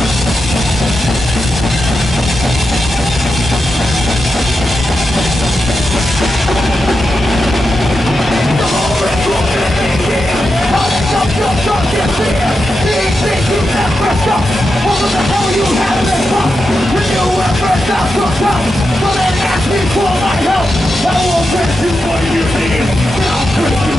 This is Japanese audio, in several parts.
Yeah.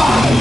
Fire!